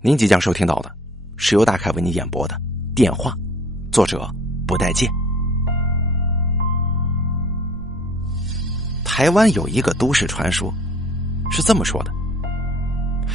您即将收听到的是由大凯为您演播的《电话》，作者不待见。台湾有一个都市传说，是这么说的：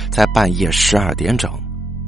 在半夜十二点整，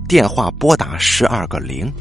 电话拨打十二个零，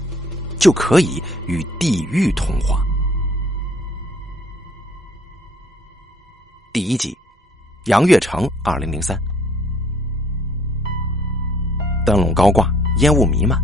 就可以与地狱通话。第一集，杨月成，二零零三。灯笼高挂，烟雾弥漫，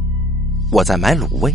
我在买卤味。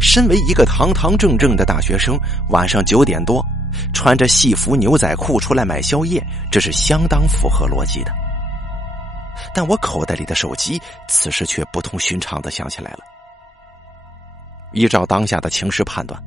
身为一个堂堂正正的大学生，晚上九点多，穿着戏服牛仔裤出来买宵夜，这是相当符合逻辑的。但我口袋里的手机此时却不同寻常的响起来了。依照当下的情势判断，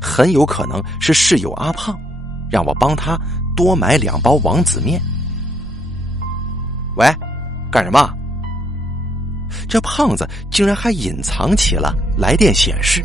很有可能是室友阿胖让我帮他多买两包王子面。喂，干什么？这胖子竟然还隐藏起了来电显示。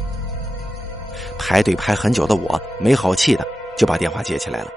排队排很久的我，没好气的就把电话接起来了。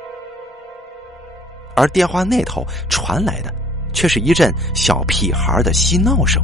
而电话那头传来的，却是一阵小屁孩的嬉闹声。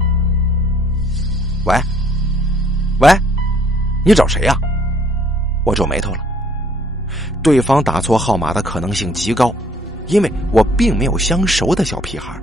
喂，喂，你找谁呀？我皱眉头了。对方打错号码的可能性极高，因为我并没有相熟的小屁孩。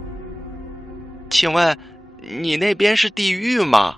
请问？你那边是地狱吗？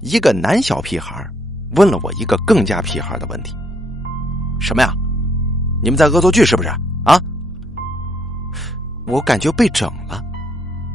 一个男小屁孩问了我一个更加屁孩的问题：“什么呀？你们在恶作剧是不是？”啊！我感觉被整了，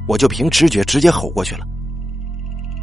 我就凭直觉直接吼过去了：“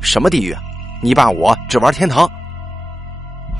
什么地狱？你爸我只玩天堂。”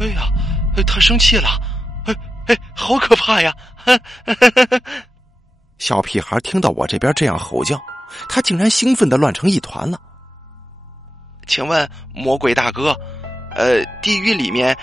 哎呀，他生气了！哎哎，好可怕呀！小屁孩听到我这边这样吼叫。他竟然兴奋的乱成一团了。请问魔鬼大哥，呃，地狱里面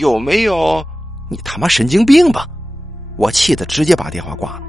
有没有？你他妈神经病吧！我气得直接把电话挂了。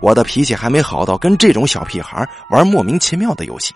我的脾气还没好到跟这种小屁孩玩莫名其妙的游戏，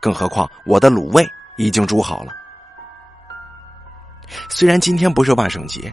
更何况我的卤味已经煮好了。虽然今天不是万圣节，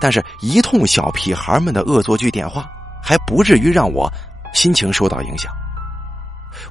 但是一通小屁孩们的恶作剧电话，还不至于让我。心情受到影响，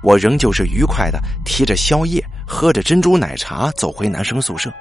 我仍旧是愉快的提着宵夜，喝着珍珠奶茶走回男生宿舍。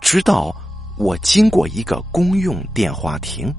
直到我经过一个公用电话亭，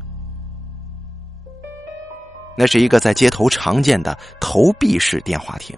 那是一个在街头常见的投币式电话亭，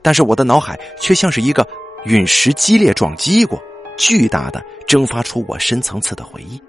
但是我的脑海却像是一个陨石激烈撞击过，巨大的蒸发出我深层次的回忆。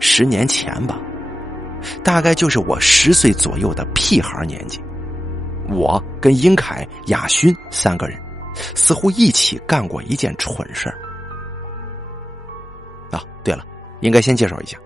十年前吧。大概就是我十岁左右的屁孩年纪，我跟英凯、雅勋三个人，似乎一起干过一件蠢事儿。啊，对了，应该先介绍一下，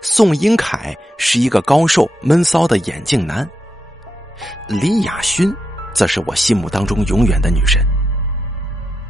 宋英凯是一个高瘦闷骚的眼镜男，李雅勋则是我心目当中永远的女神。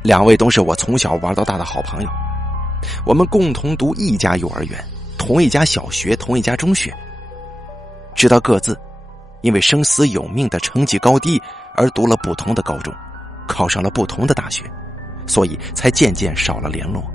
两位都是我从小玩到大的好朋友，我们共同读一家幼儿园。同一家小学，同一家中学，直到各自因为生死有命的成绩高低而读了不同的高中，考上了不同的大学，所以才渐渐少了联络。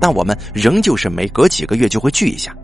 但我们仍旧是每隔几个月就会聚一下，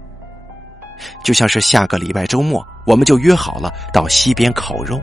就像是下个礼拜周末，我们就约好了到西边烤肉。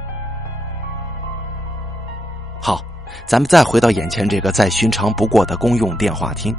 好，咱们再回到眼前这个再寻常不过的公用电话亭。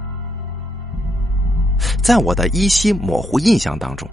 在我的依稀模糊印象当中，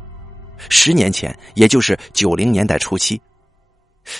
十年前，也就是九零年代初期，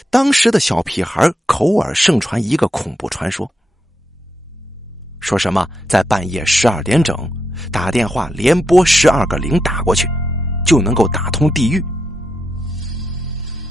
当时的小屁孩口耳盛传一个恐怖传说，说什么在半夜十二点整打电话连拨十二个零打过去，就能够打通地狱。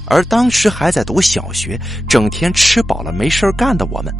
而当时还在读小学、整天吃饱了没事干的我们，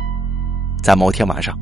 在某天晚上。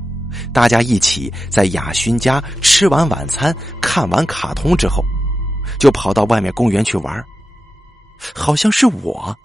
大家一起在雅勋家吃完晚餐、看完卡通之后，就跑到外面公园去玩。好像是我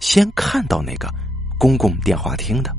先看到那个公共电话亭的。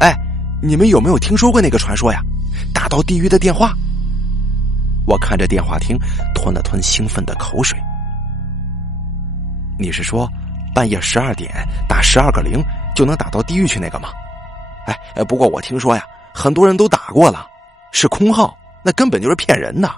哎，你们有没有听说过那个传说呀？打到地狱的电话。我看着电话亭，吞了吞兴奋的口水。你是说半夜十二点打十二个零就能打到地狱去那个吗？哎，不过我听说呀。很多人都打过了，是空号，那根本就是骗人的。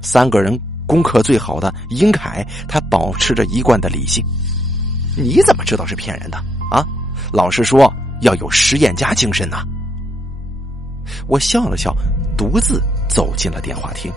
三个人功课最好的殷凯，他保持着一贯的理性。你怎么知道是骗人的啊？老师说要有实验家精神呐。我笑了笑，独自走进了电话厅。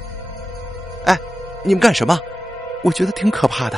哎，你们干什么？我觉得挺可怕的。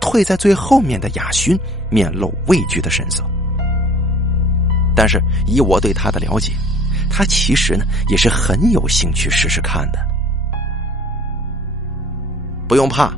退在最后面的雅勋面露畏惧的神色，但是以我对他的了解，他其实呢也是很有兴趣试试看的。不用怕，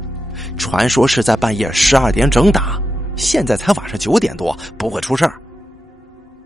传说是在半夜十二点整打，现在才晚上九点多，不会出事儿。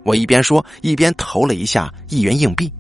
我一边说，一边投了一下一元硬币。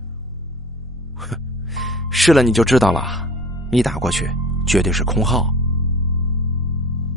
哼，试了你就知道了，你打过去绝对是空号。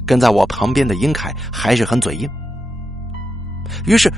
跟在我旁边的英凯还是很嘴硬，于是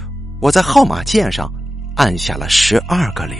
我在号码键上按下了十二个零，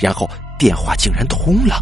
然后电话竟然通了。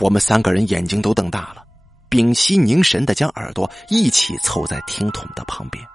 我们三个人眼睛都瞪大了，屏息凝神的将耳朵一起凑在听筒的旁边。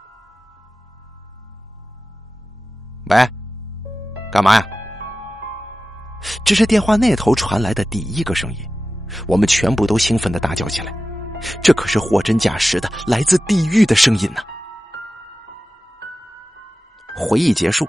喂，干嘛呀？这是电话那头传来的第一个声音。我们全部都兴奋的大叫起来，这可是货真价实的来自地狱的声音呢！回忆结束，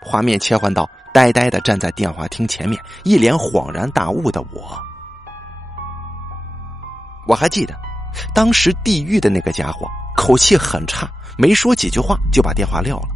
画面切换到呆呆的站在电话厅前面，一脸恍然大悟的我。我还记得，当时地狱的那个家伙口气很差，没说几句话就把电话撂了。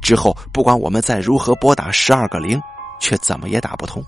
之后不管我们再如何拨打十二个零，却怎么也打不通。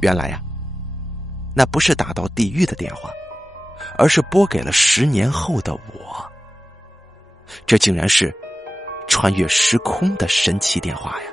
原来呀，那不是打到地狱的电话，而是拨给了十年后的我。这竟然是穿越时空的神奇电话呀！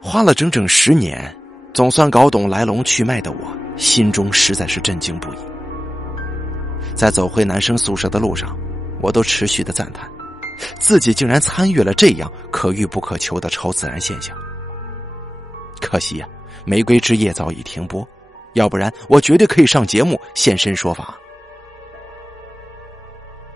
花了整整十年，总算搞懂来龙去脉的我，心中实在是震惊不已。在走回男生宿舍的路上，我都持续的赞叹，自己竟然参与了这样可遇不可求的超自然现象。可惜呀，《玫瑰之夜》早已停播，要不然我绝对可以上节目现身说法。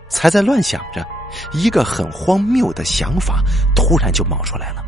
才在乱想着，一个很荒谬的想法突然就冒出来了：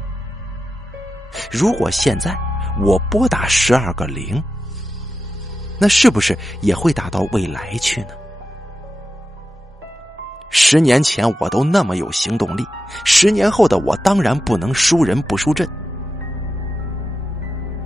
如果现在我拨打十二个零，那是不是也会打到未来去呢？十年前我都那么有行动力，十年后的我当然不能输人不输阵。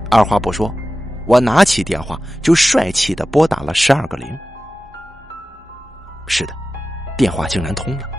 二话不说，我拿起电话就帅气的拨打了十二个零。是的，电话竟然通了。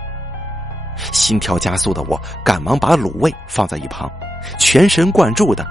心跳加速的我，赶忙把卤味放在一旁，全神贯注的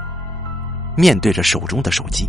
面对着手中的手机。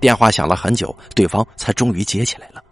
电话响了很久，对方才终于接起来了。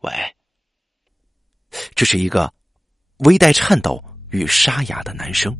喂，这是一个微带颤抖与沙哑的男声。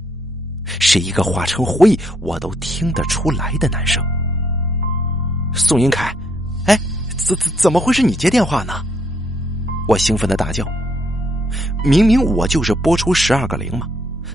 是一个化成灰我都听得出来的男生，宋英凯，怎怎怎么会是你接电话呢？我兴奋的大叫，明明我就是拨出十二个零嘛，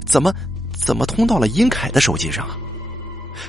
怎么怎么通到了殷凯的手机上啊？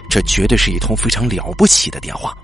这绝对是一通非常了不起的电话。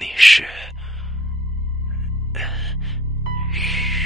你是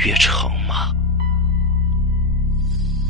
岳成吗？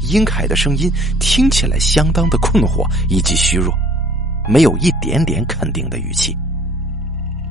殷凯的声音听起来相当的困惑以及虚弱，没有一点点肯定的语气。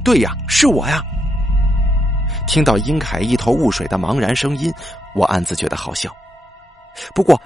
对呀，是我呀！听到殷凯一头雾水的茫然声音，我暗自觉得好笑。不过，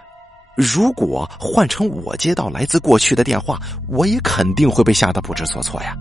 如果换成我接到来自过去的电话，我也肯定会被吓得不知所措呀。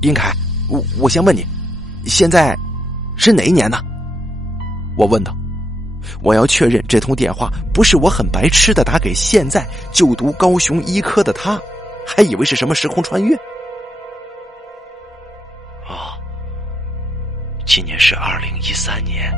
殷凯，我我先问你，现在是哪一年呢？我问道。我要确认这通电话不是我很白痴的打给现在就读高雄医科的他，还以为是什么时空穿越。今年是二零一三年。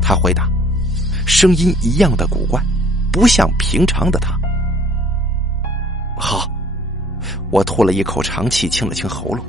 他回答，声音一样的古怪，不像平常的他。好，我吐了一口长气，清了清喉咙。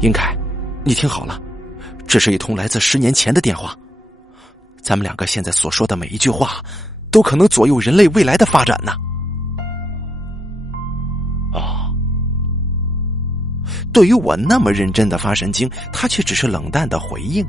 英凯，你听好了，这是一通来自十年前的电话。咱们两个现在所说的每一句话，都可能左右人类未来的发展呢。哦，对于我那么认真的发神经，他却只是冷淡的回应，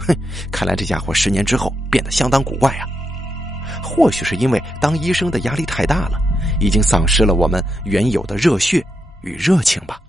哼，看来这家伙十年之后变得相当古怪啊。或许是因为当医生的压力太大了，已经丧失了我们原有的热血与热情吧。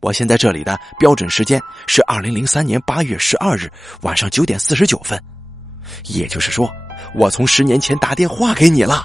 我现在这里的标准时间是二零零三年八月十二日晚上九点四十九分，也就是说，我从十年前打电话给你了。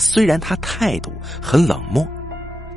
虽然他态度很冷漠，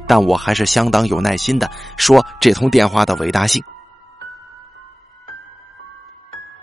但我还是相当有耐心的说这通电话的伟大性。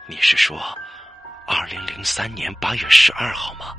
你是说，二零零三年八月十二号吗？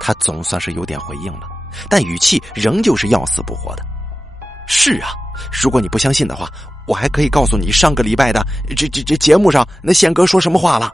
他总算是有点回应了，但语气仍旧是要死不活的。是啊，如果你不相信的话，我还可以告诉你上个礼拜的这这这节目上那宪哥说什么话了。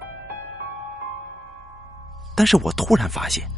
但是我突然发现，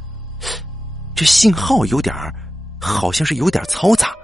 这信号有点好像是有点嘈杂。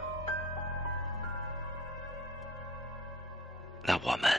那我们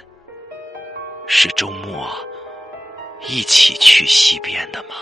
是周末一起去西边的吗？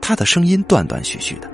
他的声音断断续续的。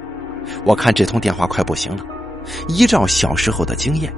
我看这通电话快不行了。依照小时候的经验，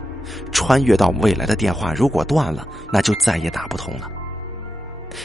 穿越到未来的电话如果断了，那就再也打不通了。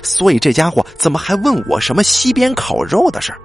所以这家伙怎么还问我什么西边烤肉的事儿？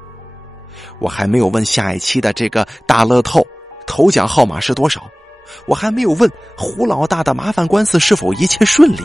我还没有问下一期的这个大乐透头奖号码是多少，我还没有问胡老大的麻烦官司是否一切顺利。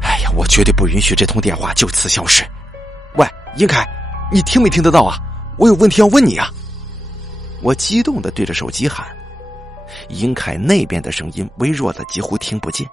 哎呀，我绝对不允许这通电话就此消失。喂，英凯，你听没听得到啊？我有问题要问你啊！我激动的对着手机喊，英凯那边的声音微弱的几乎听不见。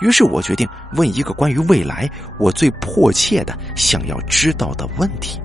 于是我决定问一个关于未来我最迫切的想要知道的问题。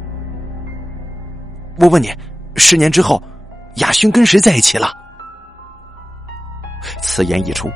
我问你，十年之后，亚勋跟谁在一起了？此言一出，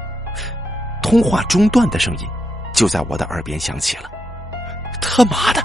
通话中断的声音就在我的耳边响起了。他妈的！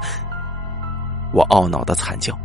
我懊恼的惨叫。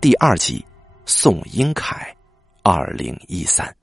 第二集，宋英凯，二零一三。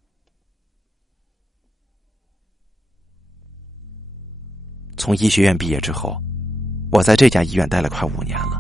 从医学院毕业之后，我在这家医院待了快五年了。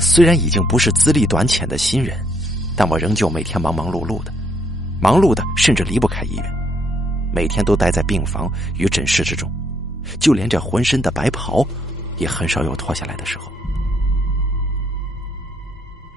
虽然已经不是资历短浅的新人，但我仍旧每天忙忙碌碌的，忙碌的甚至离不开医院，每天都待在病房与诊室之中，就连这浑身的白袍，也很少有脱下来的时候。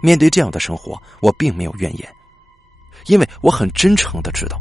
面对这样的生活，我并没有怨言，因为我很真诚的知道，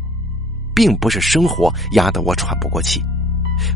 并不是生活压得我喘不过气，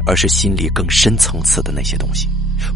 而是心里更深层次的那些东西，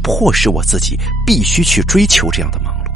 迫使我自己必须去追求这样的忙碌。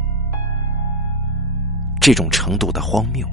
这种程度的荒谬，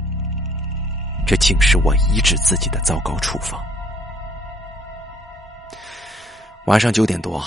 这竟是我医治自己的糟糕处方。晚上九点多，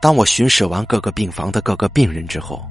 当我巡视完各个病房的各个病人之后。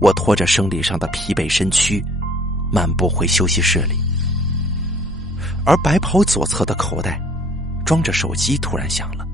我拖着生理上的疲惫身躯，漫步回休息室里，而白袍左侧的口袋装着手机突然响了。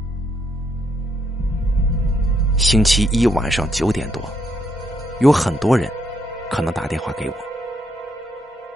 星期一晚上九点多，有很多人可能打电话给我，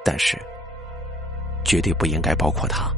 但是绝对不应该包括他。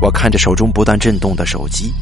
我看着手中不断震动的手机。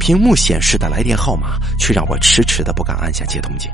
屏幕显示的来电号码，却让我迟迟的不敢按下接通键。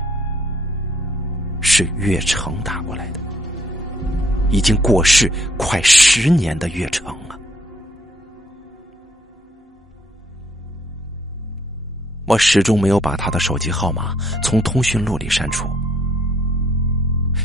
是岳成打过来的，已经过世快十年的岳成我始终没有把他的手机号码从通讯录里删除。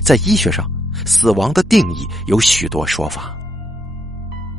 在医学上，死亡的定义有许多说法，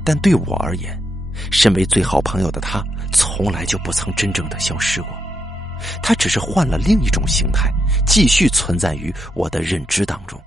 但对我而言，身为最好朋友的他。从来就不曾真正的消失过，他只是换了另一种形态，继续存在于我的认知当中。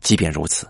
即便如此，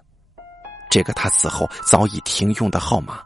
这个他死后早已停用的号码，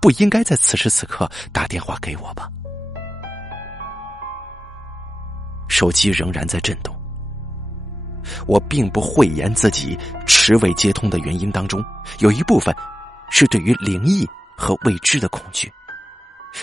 不应该在此时此刻打电话给我吧？手机仍然在震动，我并不讳言自己迟未接通的原因当中，有一部分是对于灵异和未知的恐惧。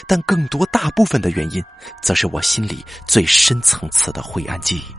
但更多、大部分的原因，则是我心里最深层次的灰暗记忆。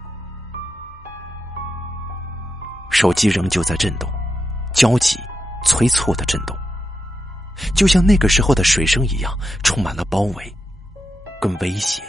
手机仍旧在震动，焦急、催促的震动，就像那个时候的水声一样，充满了包围跟威胁。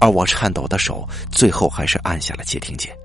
而我颤抖的手最后还是按下了接听键。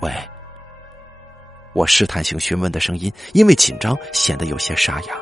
喂，我试探性询问的声音因为紧张显得有些沙哑。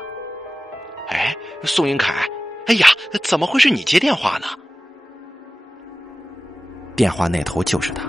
哎，宋云凯，哎呀，怎么会是你接电话呢？电话那头就是他，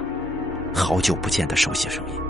好久不见的熟悉声音。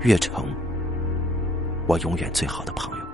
岳成，我永远最好的朋友。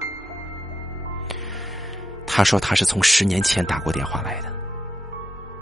他说他是从十年前打过电话来的，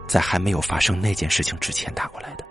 在还没有发生那件事情之前打过来的。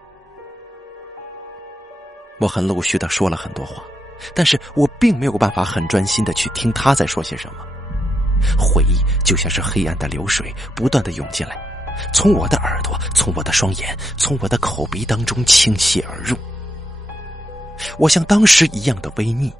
我很陆续的说了很多话，但是我并没有办法很专心的去听他在说些什么。回忆就像是黑暗的流水，不断的涌进来，从我的耳朵，从我的双眼，从我的口鼻当中倾泻而入。我像当时一样的微腻，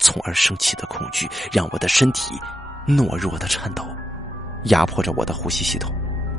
从而升起的恐惧，让我的身体懦弱的颤抖，压迫着我的呼吸系统，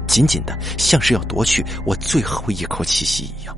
紧紧的，像是要夺去我最后一口气息一样。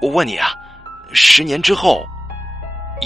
我问你啊，十年之后，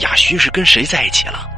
亚勋是跟谁在一起了？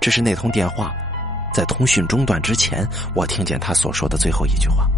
这是那通电话，在通讯中断之前，我听见他所说的最后一句话。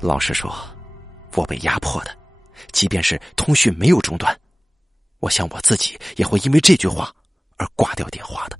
老实说。我被压迫的，即便是通讯没有中断，我想我自己也会因为这句话而挂掉电话的。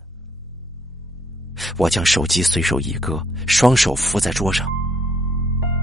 我将手机随手一搁，双手扶在桌上，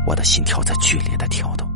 我的心跳在剧烈的跳动。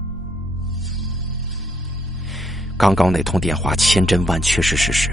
刚刚那通电话千真万确是事实，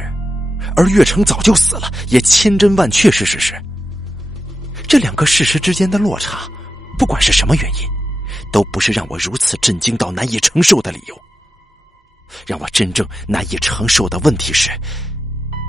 而岳成早就死了，也千真万确是事实。这两个事实之间的落差，不管是什么原因。都不是让我如此震惊到难以承受的理由。让我真正难以承受的问题是，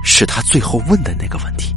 是他最后问的那个问题，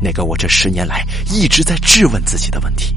那个我这十年来一直在质问自己的问题。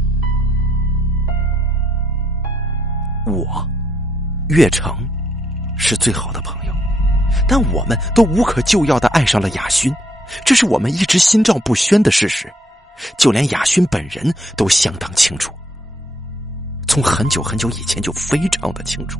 我，岳成，是最好的朋友，但我们都无可救药的爱上了雅勋，这是我们一直心照不宣的事实，就连雅勋本人都相当清楚。从很久很久以前就非常的清楚，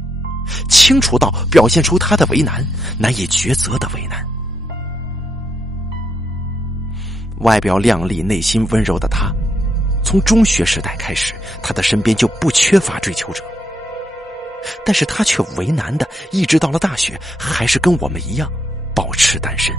清楚到表现出他的为难，难以抉择的为难。外表靓丽、内心温柔的他，从中学时代开始，他的身边就不缺乏追求者。但是他却为难的，一直到了大学，还是跟我们一样保持单身。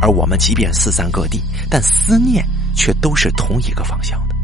而我们即便四散各地，但思念却都是同一个方向的。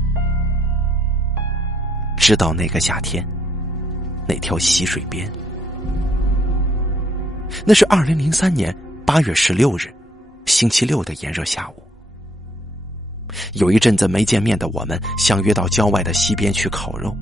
直到那个夏天，那条溪水边，那是二零零三年八月十六日，星期六的炎热下午。有一阵子没见面的我们，相约到郊外的溪边去烤肉。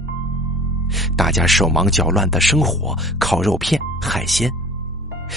大家手忙脚乱的生火、烤肉片、海鲜，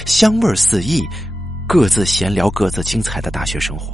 香味四溢，各自闲聊各自精彩的大学生活，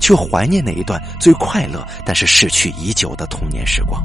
却怀念那一段最快乐但是逝去已久的童年时光。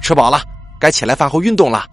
吃饱了，该起来饭后运动了。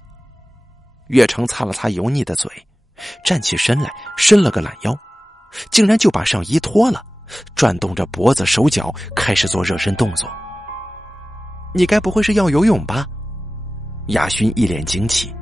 岳成擦了擦油腻的嘴，站起身来，伸了个懒腰，竟然就把上衣脱了，转动着脖子手脚，开始做热身动作。你该不会是要游泳吧？亚勋一脸惊奇。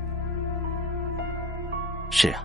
是啊，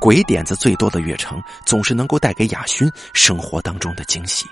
鬼点子最多的月成，总是能够带给亚勋生活当中的惊喜。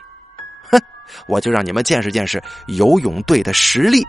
哼，我就让你们见识见识游泳队的实力。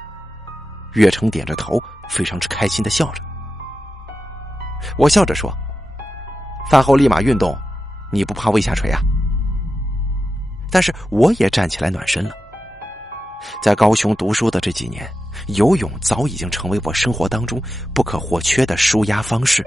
月成点着头，非常之开心的笑着。我笑着说：“饭后立马运动，你不怕胃下垂啊？”但是我也站起来暖身了。在高雄读书的这几年，游泳早已经成为我生活当中不可或缺的舒压方式。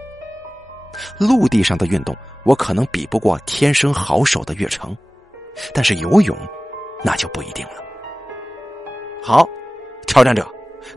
陆地上的运动，我可能比不过天生好手的岳成，但是游泳，那就不一定了。好，挑战者。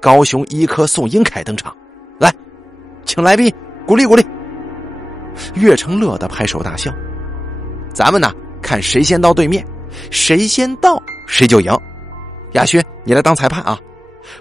高雄医科宋英凯登场，来，请来宾鼓励鼓励。岳成乐得拍手大笑。咱们呢，看谁先到对面，谁先到谁就赢。亚轩，你来当裁判啊！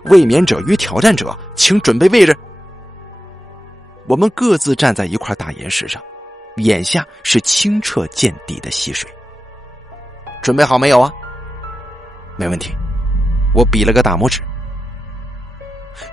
卫冕者与挑战者，请准备位置。我们各自站在一块大岩石上，眼下是清澈见底的溪水。准备好没有啊？没问题。我比了个大拇指。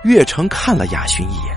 岳成看了雅勋一眼，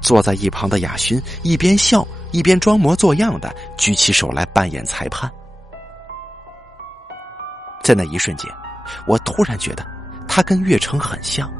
坐在一旁的雅勋一边笑一边装模作样的举起手来扮演裁判。在那一瞬间，我突然觉得他跟岳成很像，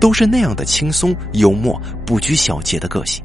都是那样的轻松、幽默、不拘小节的个性，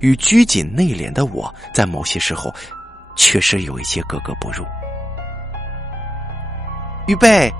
与拘谨内敛的我在某些时候确实有一些格格不入。预备，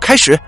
开始！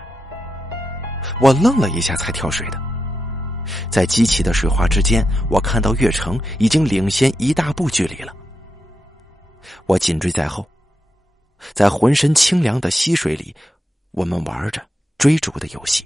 我愣了一下，才跳水的。在激起的水花之间，我看到月城已经领先一大步距离了。我紧追在后。在浑身清凉的溪水里，我们玩着追逐的游戏。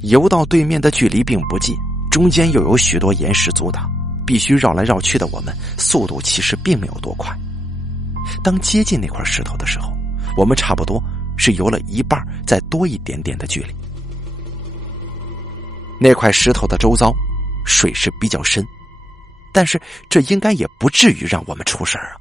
游到对面的距离并不近，中间又有许多岩石阻挡，必须绕来绕去的我们速度其实并没有多快。当接近那块石头的时候，我们差不多是游了一半再多一点点的距离。那块石头的周遭水势比较深，但是这应该也不至于让我们出事儿啊。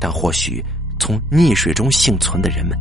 但或许，从溺水中幸存的人们，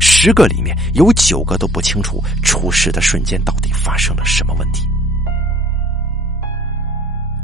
十个里面有九个都不清楚出事的瞬间到底发生了什么问题。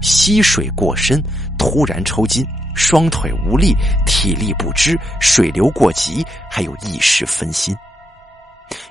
溪水过深，突然抽筋，双腿无力，体力不支，水流过急，还有一时分心，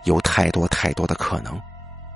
有太多太多的可能，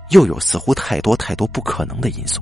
又有似乎太多太多不可能的因素，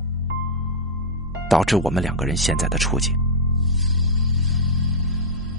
导致我们两个人现在的处境。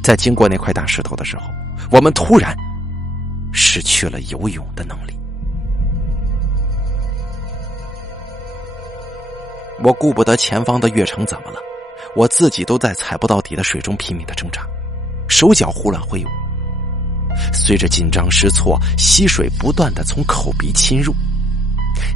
在经过那块大石头的时候，我们突然失去了游泳的能力。我顾不得前方的月城怎么了，我自己都在踩不到底的水中拼命的挣扎，手脚胡乱挥舞。随着紧张失措，溪水不断的从口鼻侵入，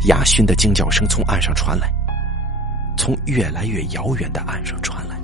亚勋的惊叫声从岸上传来，从越来越遥远的岸上传来。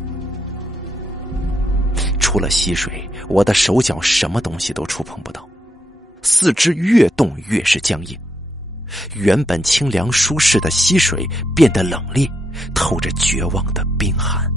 除了溪水，我的手脚什么东西都触碰不到，四肢越动越是僵硬。原本清凉舒适的溪水变得冷冽，透着绝望的冰寒。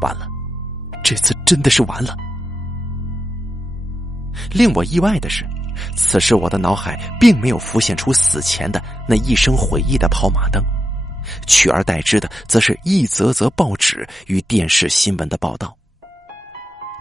完了，这次真的是完了。令我意外的是，此时我的脑海并没有浮现出死前的那一声回忆的跑马灯。取而代之的，则是一则则报纸与电视新闻的报道。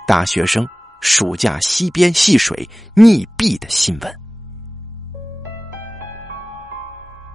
大学生暑假溪边戏水溺毙的新闻，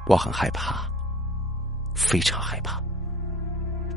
我很害怕，非常害怕，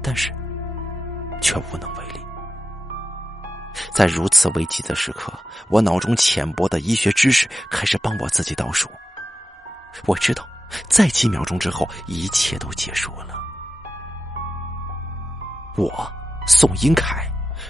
但是却无能为力。在如此危急的时刻，我脑中浅薄的医学知识开始帮我自己倒数。我知道。在几秒钟之后，一切都结束了。我宋英凯，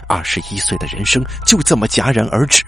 二十一岁的人生就这么戛然而止。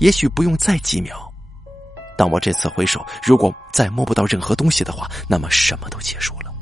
也许不用再几秒，当我这次回首，如果再摸不到任何东西的话，那么什么都结束了。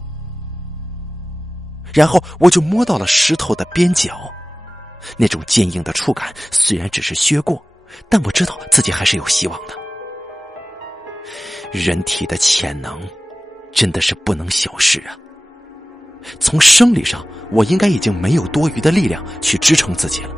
然后我就摸到了石头的边角，那种坚硬的触感虽然只是削过，但我知道自己还是有希望的。人体的潜能真的是不能小视啊！从生理上，我应该已经没有多余的力量去支撑自己了。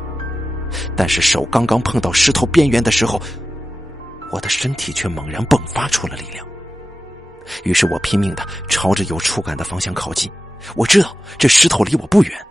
但是手刚刚碰到石头边缘的时候，我的身体却猛然迸发出了力量。于是我拼命的朝着有触感的方向靠近。我知道这石头离我不远，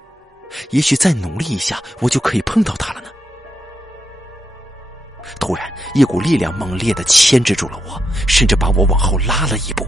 也许再努力一下，我就可以碰到它了呢。突然，一股力量猛烈的牵制住了我，甚至把我往后拉了一步。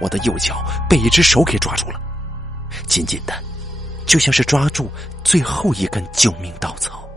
我的右脚被一只手给抓住了，紧紧的，就像是抓住最后一根救命稻草。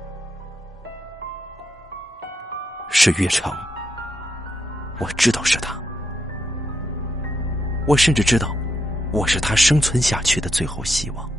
是岳城，我知道是他，我甚至知道，我是他生存下去的最后希望。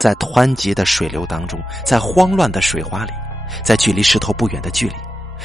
在湍急的水流当中，在慌乱的水花里，在距离石头不远的距离，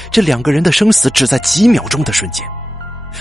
这两个人的生死只在几秒钟的瞬间。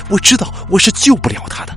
我知道我是救不了他的。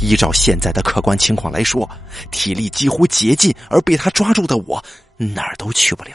依照现在的客观情况来说，体力几乎竭尽而被他抓住的我，哪儿都去不了。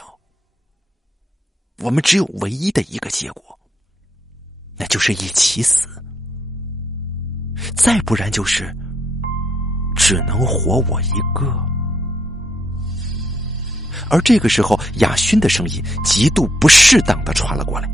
我们只有唯一的一个结果，那就是一起死。再不然就是，只能活我一个。而这个时候，亚勋的声音极度不适当的传了过来。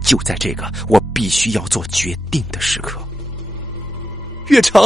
就在这个我必须要做决定的时刻，月城，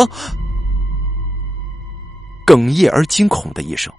哽咽而惊恐的一声。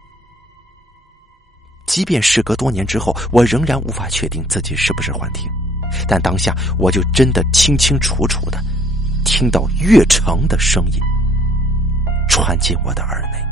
即便时隔多年之后，我仍然无法确定自己是不是幻听，但当下我就真的清清楚楚的听到月城的声音传进我的耳内。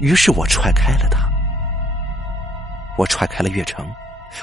于是我踹开了他，我踹开了岳城，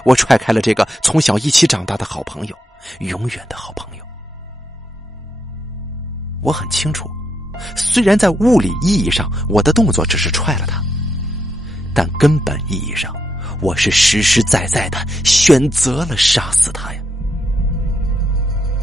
我踹开了这个从小一起长大的好朋友，永远的好朋友。我很清楚。虽然在物理意义上，我的动作只是踹了他，但根本意义上，我是实实在在的选择了杀死他呀！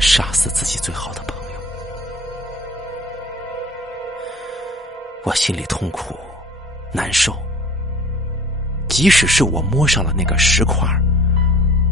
杀死自己最好的朋友，我心里痛苦、难受。即使是我摸上了那个石块，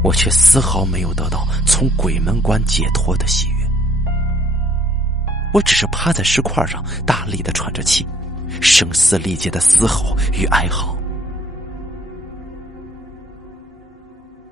我却丝毫没有得到从鬼门关解脱的喜悦。我只是趴在石块上，大力的喘着气，声嘶力竭的嘶吼与哀嚎。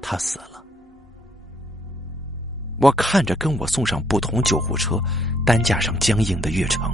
他死了。我看着跟我送上不同救护车担架上僵硬的岳成，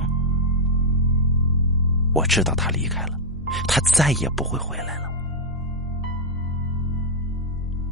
我知道他离开了，他再也不会回来了。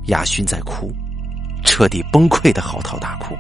亚勋在哭，彻底崩溃的嚎啕大哭。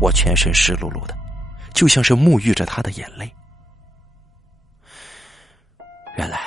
我全身湿漉漉的，就像是沐浴着他的眼泪。原来，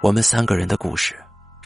我们三个人的故事，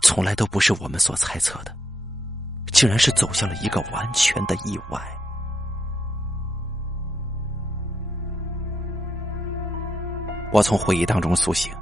从来都不是我们所猜测的，竟然是走向了一个完全的意外。我从回忆当中苏醒，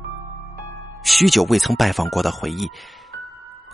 许久未曾拜访过的回忆，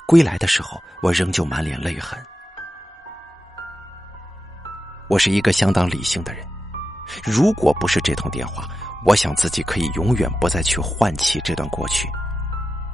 归来的时候，我仍旧满脸泪痕。我是一个相当理性的人，如果不是这通电话，我想自己可以永远不再去唤起这段过去。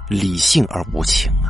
理性而无情啊！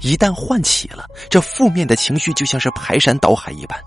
一旦唤起了，这负面的情绪就像是排山倒海一般。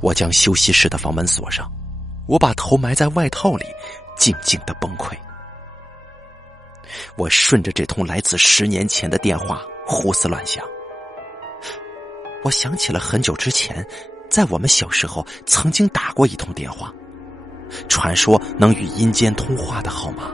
我将休息室的房门锁上，我把头埋在外套里，静静的崩溃。我顺着这通来自十年前的电话胡思乱想。我想起了很久之前，在我们小时候曾经打过一通电话，传说能与阴间通话的号码，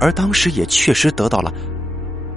而当时也确实得到了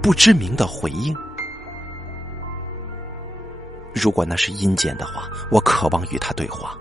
不知名的回应。如果那是阴间的话，我渴望与他对话。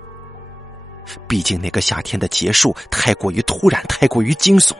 毕竟那个夏天的结束太过于突然，太过于惊悚，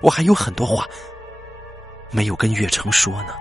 我还有很多话没有跟月成说呢。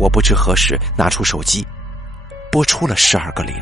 我不知何时拿出手机，拨出了十二个零，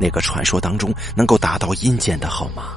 那个传说当中能够打到阴间的号码。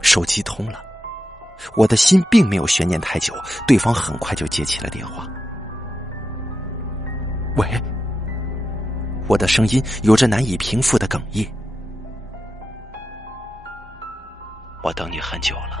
手机通了，我的心并没有悬念太久，对方很快就接起了电话。喂，我的声音有着难以平复的哽咽。我等你很久了。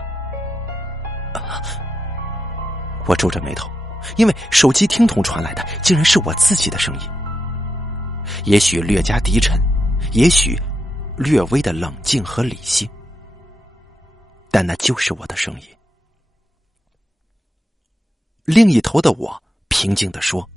我皱着眉头，因为手机听筒传来的竟然是我自己的声音。也许略加低沉，也许略微的冷静和理性，但那就是我的声音。另一头的我平静的说：“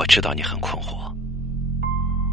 我知道你很困惑，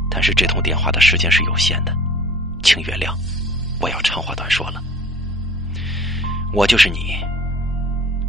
但是这通电话的时间是有限的，请原谅，我要长话短说了。”我就是你，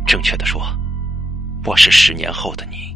正确的说，我是十年后的你。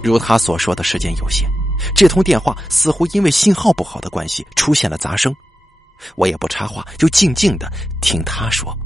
如他所说的时间有限，这通电话似乎因为信号不好的关系出现了杂声。我也不插话，就静静的听他说。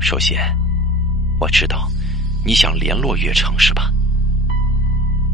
首先，我知道你想联络岳成是吧？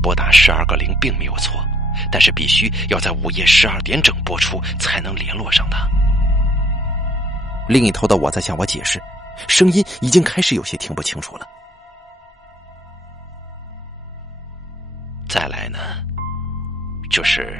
拨打十二个零并没有错，但是必须要在午夜十二点整播出，才能联络上他。另一头的我在向我解释，声音已经开始有些听不清楚了。再来呢，就是，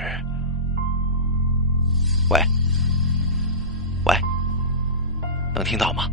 喂，喂，能听到吗？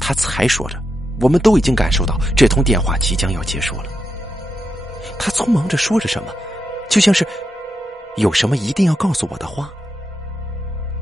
他才说着，我们都已经感受到这通电话即将要结束了。他匆忙着说着什么就像是有什么一定要告诉我的话。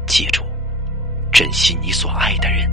记住珍惜你所爱的人。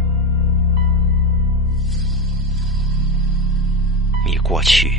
你过去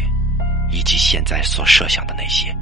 以及现在所设想的那些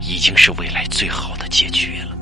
已经是未来最好的结局了。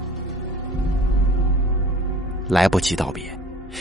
来不及道别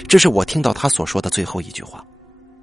这是我听到他所说的最后一句话。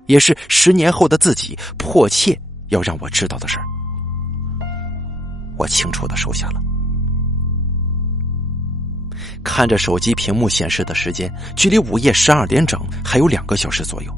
也是十年后的自己迫切要让我知道的事儿。我清楚的收下了。看着手机屏幕显示的时间，距离午夜十二点整还有两个小时左右。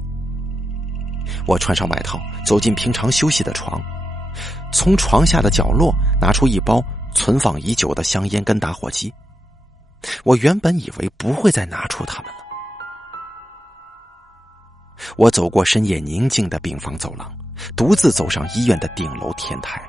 我穿上外套，走进平常休息的床，从床下的角落拿出一包存放已久的香烟跟打火机。我原本以为不会再拿出它们了。我走过深夜宁静的病房走廊，独自走上医院的顶楼天台。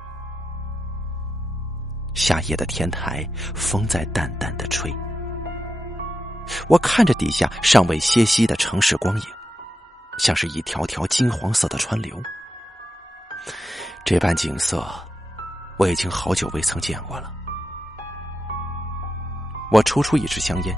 夏夜的天台，风在淡淡的吹。我看着底下尚未歇息的城市光影，像是一条条金黄色的川流。这般景色，我已经好久未曾见过了。我抽出一支香烟，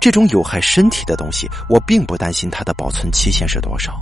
这种有害身体的东西，我并不担心它的保存期限是多少。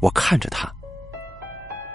我看着它，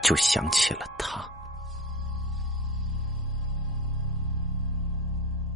就想起了他。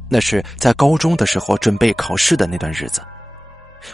那是在高中的时候准备考试的那段日子，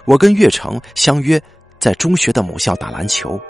我跟岳成相约在中学的母校打篮球。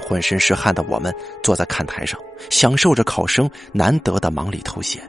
浑身是汗的我们坐在看台上，享受着考生难得的忙里偷闲。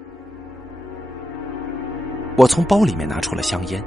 我从包里面拿出了香烟，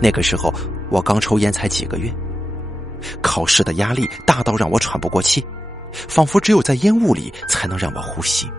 那个时候我刚抽烟才几个月，考试的压力大到让我喘不过气，仿佛只有在烟雾里才能让我呼吸。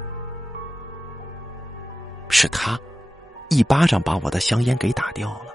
是他，一巴掌把我的香烟给打掉了。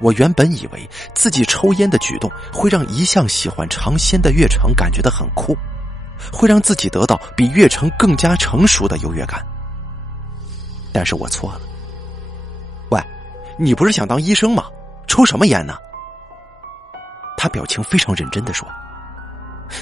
我原本以为自己抽烟的举动会让一向喜欢尝鲜的岳成感觉到很酷，会让自己得到比岳成更加成熟的优越感。但是我错了。喂，你不是想当医生吗？抽什么烟呢？他表情非常认真的说。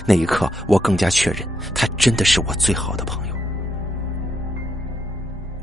那一刻，我更加确认他真的是我最好的朋友。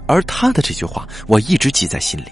而他的这句话，我一直记在心里。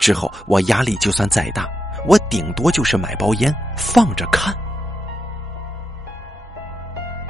之后，我压力就算再大，我顶多就是买包烟放着看。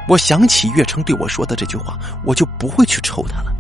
我想起岳成对我说的这句话，我就不会去抽他了。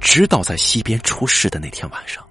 直到在西边出事的那天晚上，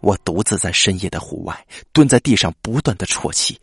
我独自在深夜的户外蹲在地上，不断的啜泣，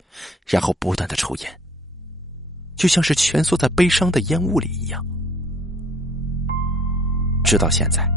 然后不断的抽烟，就像是蜷缩在悲伤的烟雾里一样。直到现在，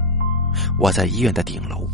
我在医院的顶楼，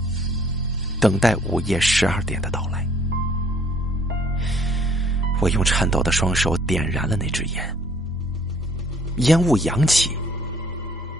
等待午夜十二点的到来。我用颤抖的双手点燃了那支烟，烟雾扬起，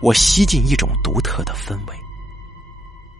我吸进一种独特的氛围，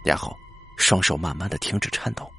然后双手慢慢的停止颤抖，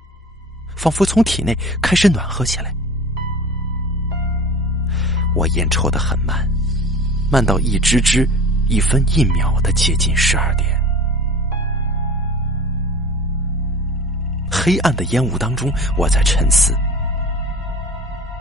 仿佛从体内开始暖和起来。我烟抽的很慢，慢到一支支。一分一秒的接近十二点，黑暗的烟雾当中，我在沉思：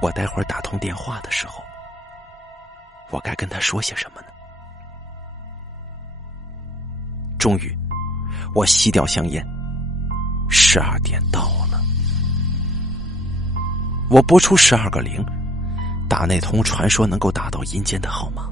我待会儿打通电话的时候，我该跟他说些什么呢？终于，我吸掉香烟，十二点到了，我拨出十二个零，打那通传说能够打到阴间的号码。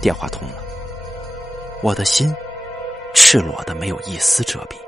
电话通了，我的心赤裸的没有一丝遮蔽。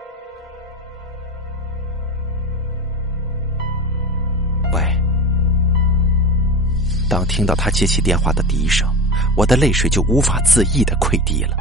当听到他接起电话的第一声，我的泪水就无法自抑的溃堤了，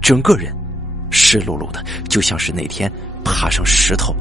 整个人湿漉漉的，就像是那天爬上石头、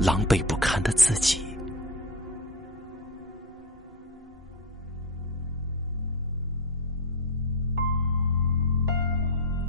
狼狈不堪的自己。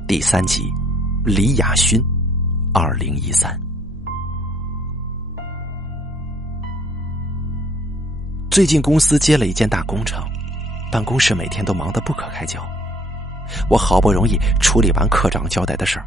第三集，李亚勋，二零一三。最近公司接了一件大工程，办公室每天都忙得不可开交。我好不容易处理完科长交代的事儿，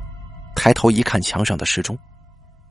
抬头一看墙上的时钟，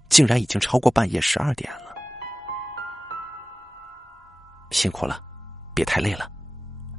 竟然已经超过半夜十二点了。辛苦了，别太累了，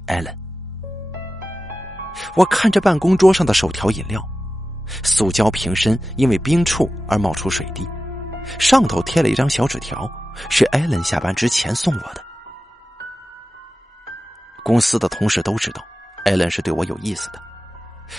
艾伦。我看着办公桌上的手调饮料，塑胶瓶身因为冰触而冒出水滴，上头贴了一张小纸条，是艾伦下班之前送我的。公司的同事都知道，艾伦是对我有意思的，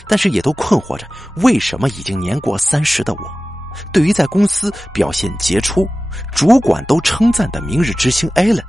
但是也都困惑着，为什么已经年过三十的我，对于在公司表现杰出、主管都称赞的明日之星艾伦，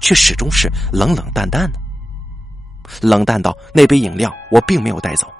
却始终是冷冷淡淡的。冷淡到那杯饮料我并没有带走，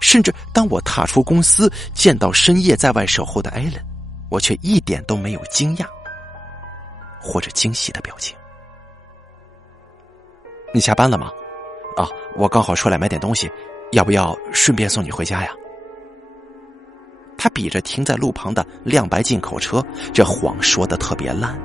甚至当我踏出公司，见到深夜在外守候的艾伦，我却一点都没有惊讶或者惊喜的表情。你下班了吗？啊，我刚好出来买点东西，要不要顺便送你回家呀？他比着停在路旁的亮白进口车，这谎说的特别烂。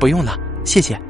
不用了，谢谢。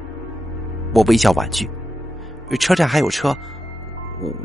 我微笑婉拒。车站还有车，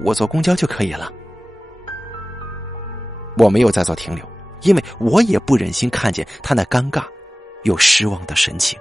我坐公交就可以了。我没有再做停留，因为我也不忍心看见他那尴尬又失望的神情。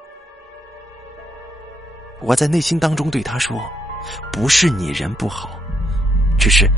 我在内心当中对他说：“不是你人不好，只是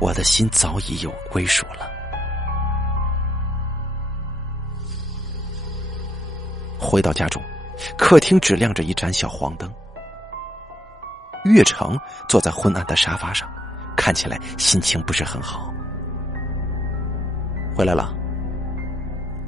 我的心早已有归属了。”回到家中，客厅只亮着一盏小黄灯。月成坐在昏暗的沙发上，看起来心情不是很好。回来了？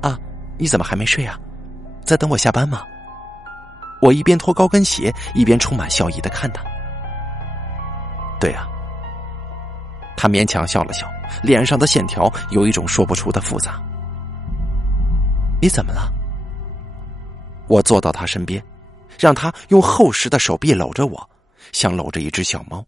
啊，你怎么还没睡啊？在等我下班吗？我一边脱高跟鞋，一边充满笑意的看他。对啊，他勉强笑了笑，脸上的线条有一种说不出的复杂。你怎么了？我坐到他身边，让他用厚实的手臂搂着我。像搂着一只小猫，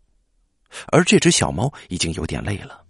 而这只小猫已经有点累了。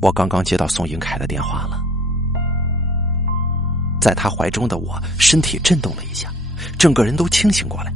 我刚刚接到宋英凯的电话了，在他怀中的我身体震动了一下，整个人都清醒过来，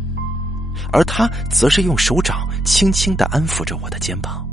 而他则是用手掌轻轻的安抚着我的肩膀。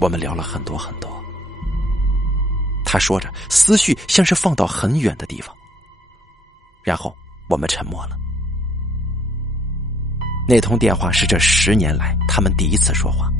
我们聊了很多很多，他说着，思绪像是放到很远的地方，然后。我们沉默了。那通电话是这十年来他们第一次说话。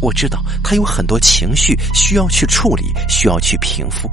我知道他有很多情绪需要去处理，需要去平复，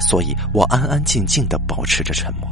所以我安安静静的保持着沉默。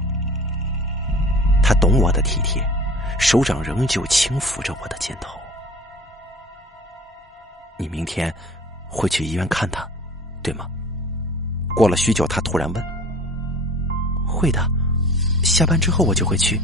他懂我的体贴，手掌仍旧轻抚着我的肩头。你明天会去医院看他，对吗？过了许久，他突然问：“会的。”下班之后我就会去，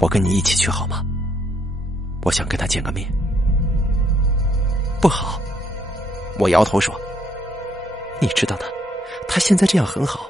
我跟你一起去好吗？我想跟他见个面。不好，我摇头说：“你知道的，他现在这样很好，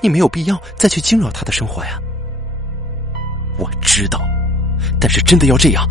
你没有必要再去惊扰他的生活呀。”我知道，但是真的要这样，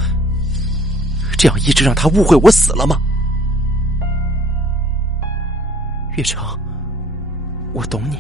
这样一直让他误会我死了吗？月成，我懂你。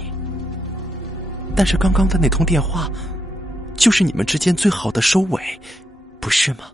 但是刚刚的那通电话，就是你们之间最好的收尾，不是吗？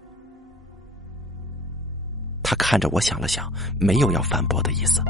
他看着我想了想，没有要反驳的意思。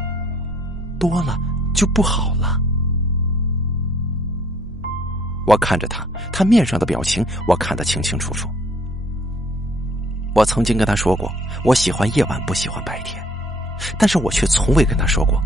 多了就不好了。我看着他，他面上的表情我看得清清楚楚。我曾经跟他说过，我喜欢夜晚，不喜欢白天，但是我却从未跟他说过，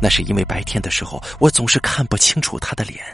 那是因为白天的时候，我总是看不清楚他的脸。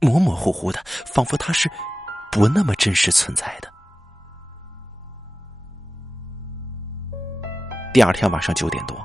模模糊糊的，仿佛他是不那么真实存在的。第二天晚上九点多，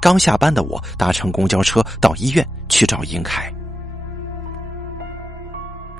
刚下班的我搭乘公交车到医院去找英凯。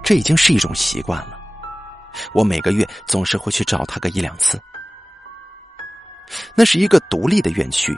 这已经是一种习惯了，我每个月总是会去找他个一两次。那是一个独立的院区，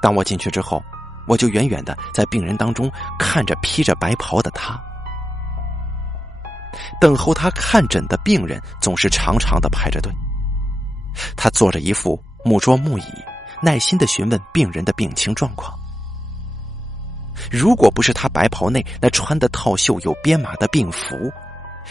当我进去之后，我就远远的在病人当中看着披着白袍的他。等候他看诊的病人总是长长的排着队。他坐着一副木桌木椅，耐心的询问病人的病情状况。如果不是他白袍内那穿的套袖有编码的病服，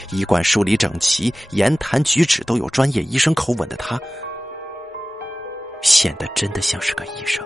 衣冠梳理整齐，言谈举止都有专业医生口吻的他，显得真的像是个医生。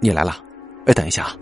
你来了，呃，等一下，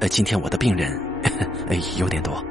呃，今天我的病人。哎，有点多。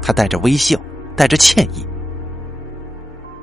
他带着微笑，带着歉意。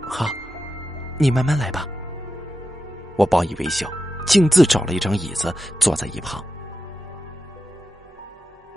好，你慢慢来吧。我报以微笑，径自找了一张椅子坐在一旁。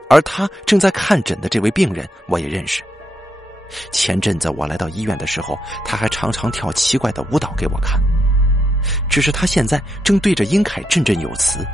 而他正在看诊的这位病人，我也认识。前阵子我来到医院的时候，他还常常跳奇怪的舞蹈给我看。只是他现在正对着英凯振振有词，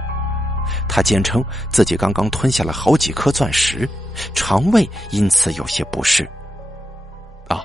他坚称自己刚刚吞下了好几颗钻石，肠胃因此有些不适。啊，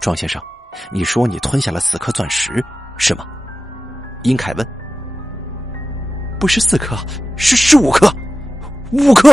庄先生，你说你吞下了四颗钻石是吗？英凯问。不是四颗，是十五颗，五颗。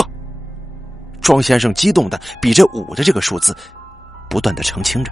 庄先生激动的比着五的这个数字。不断的澄清着，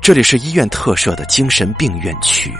这里是医院特设的精神病院区。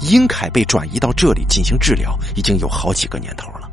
英凯被转移到这里进行治疗，已经有好几个年头了。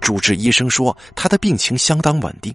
主治医生说，他的病情相当稳定，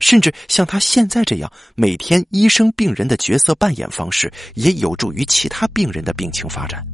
甚至像他现在这样每天医生病人的角色扮演方式，也有助于其他病人的病情发展。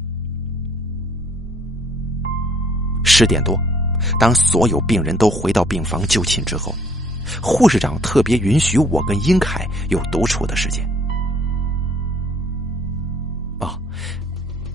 十点多。当所有病人都回到病房就寝之后，护士长特别允许我跟英凯有独处的时间。哦，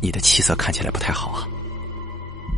你的气色看起来不太好啊。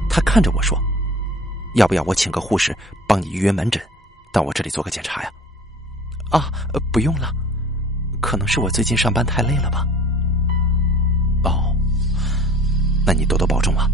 他看着我说：“要不要我请个护士帮你预约门诊，到我这里做个检查呀？”啊，不用了，可能是我最近上班太累了吧。哦，那你多多保重啊。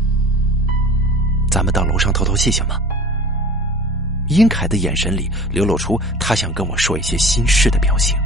咱们到楼上透透气行吗？殷凯的眼神里流露出他想跟我说一些心事的表情。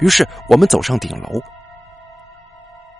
于是我们走上顶楼，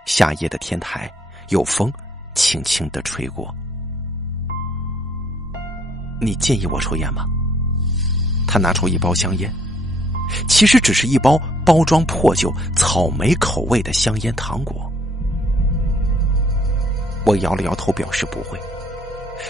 夏夜的天台有风轻轻的吹过。你介意我抽烟吗？他拿出一包香烟，其实只是一包包装破旧、草莓口味的香烟糖果。我摇了摇头，表示不会。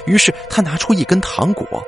于是他拿出一根糖果，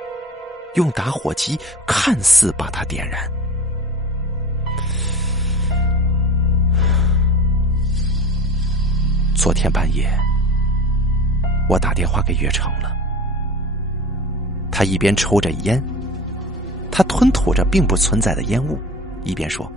用打火机看似把它点燃。昨天半夜，我打电话给岳成了。他一边抽着烟，他吞吐着并不存在的烟雾，一边说：“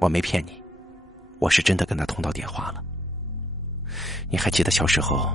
我没骗你，我是真的跟他通到电话了。”你还记得小时候，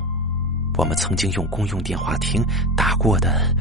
我们曾经用公用电话亭打过的？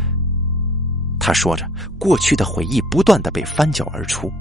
他说着，过去的回忆不断的被翻搅而出，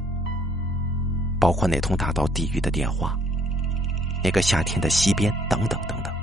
包括那通打到地狱的电话，那个夏天的西边，等等等等。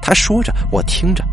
他说着，我听着，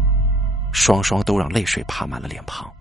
双双都让泪水爬满了脸庞。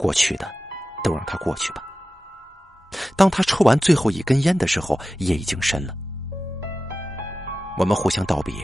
过去的，都让他过去吧。当他抽完最后一根烟的时候，夜已经深了。我们互相道别，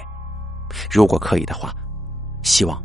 如果可以的话，希望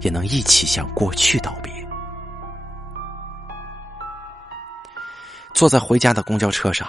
也能一起向过去道别。坐在回家的公交车上，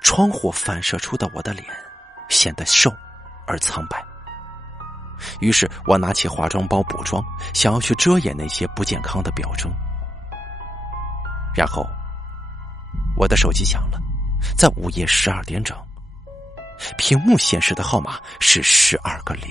窗户反射出的我的脸显得瘦而苍白。于是我拿起化妆包补妆，想要去遮掩那些不健康的表征。然后，我的手机响了，在午夜十二点整。屏幕显示的号码是十二个零。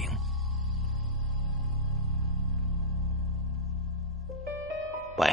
喂，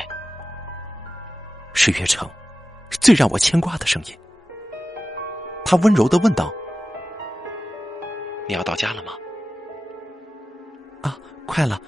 是岳城，最让我牵挂的声音。他温柔的问道：“你要到家了吗？”“啊，快了，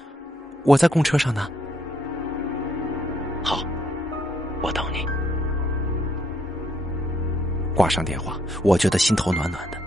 我在公车上呢。”“我等你。”挂上电话，我觉得心头暖暖的。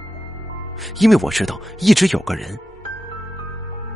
因为我知道，一直有个人，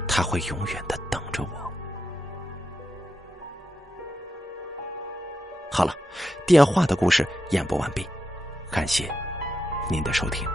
他会永远的等着我。好了，电话的故事演播完毕，感谢您的收听。